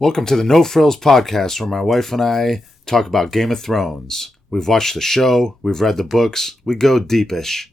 Welcome to the No Frills podcast, where my wife and I talk about Game of Thrones. We've watched the show, we've read the books, we go deepish.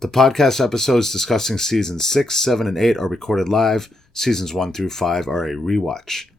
The podcast episodes discussing seasons 6, 7, and 8 are recorded live. Seasons 1 through 5 are a rewatch.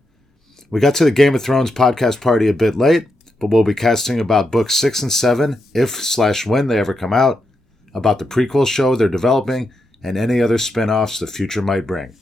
We got to the Game of Thrones podcast party a bit late, but we'll be casting about books 6 and 7, if slash when they ever come out, about the prequel show they're developing, and any other spin offs the future might bring.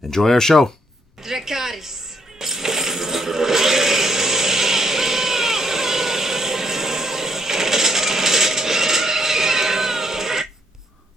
Enjoy our show. Dracarys. Thank you.